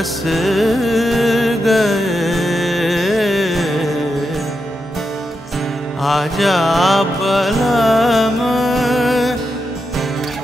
तरस गए। आजा बलम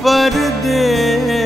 परदेसी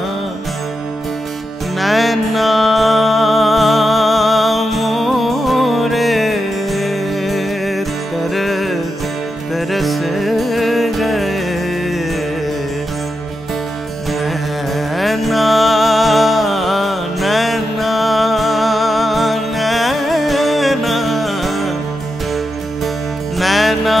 नैना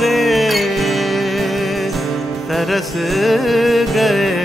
रे तरस गए।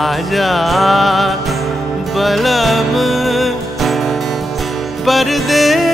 आजा बलम परदेसी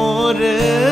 मोर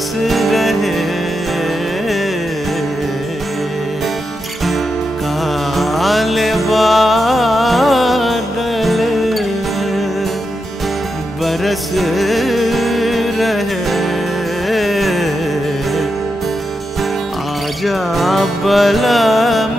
बरस रहे। काले बादल बरस रहे। आजा बलम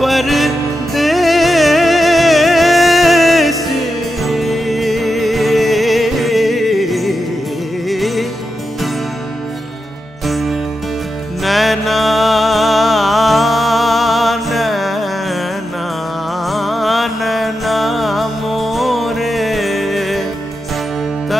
परदेसी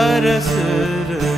तरस रहे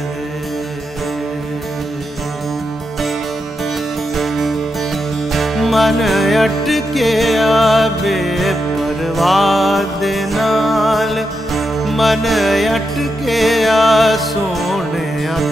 मन अटके आबे परवाद नाल मन अटके आ सोने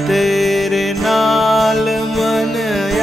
तेरे नाल मन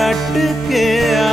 अटके आ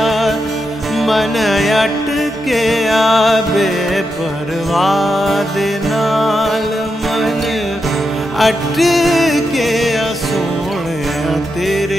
मन अटके आबे परवाद नाल मन अटके आ सोने तेरे नाल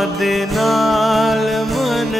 परवा दे नाल मन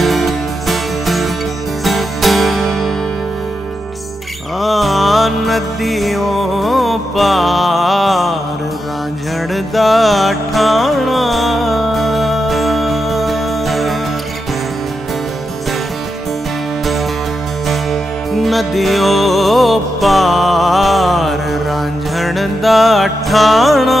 ਨਦੀਆਂ ਪਾਰ ਰਾਂਝਣ ਦਾ ਠਾਣਾ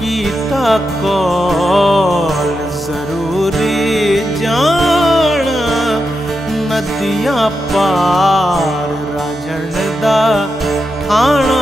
ਕੀਤਾ ਕੋਲ ਜ਼ਰੂਰੀ ਜਾਣਾ ਨਦੀ ਨਦੀਆਂ ਪਾਰ ਰਾਜਣ ਦਾ ਠਾਣਾ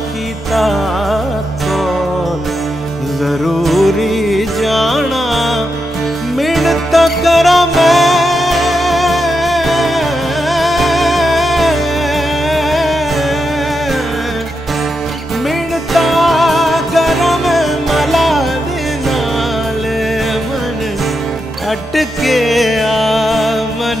हटके आमन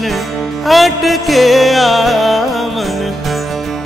हटके आमन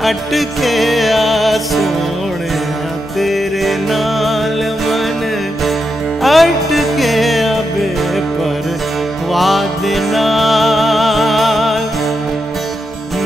हटके आ सोने तेरे नाल मन। हटके अबे पर वाद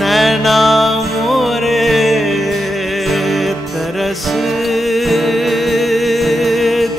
नैना मोरे तरस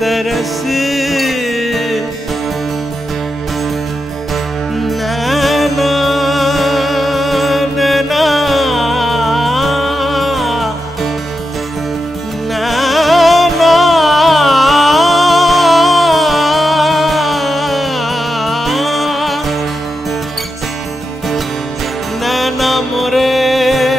तरस।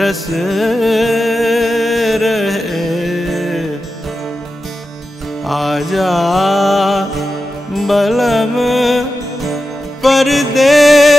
बरस रहे। आजा बलम परदे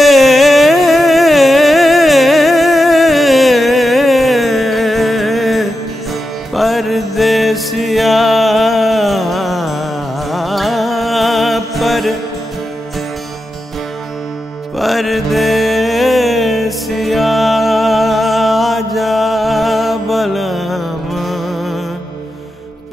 राजा बलम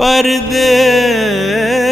परदेश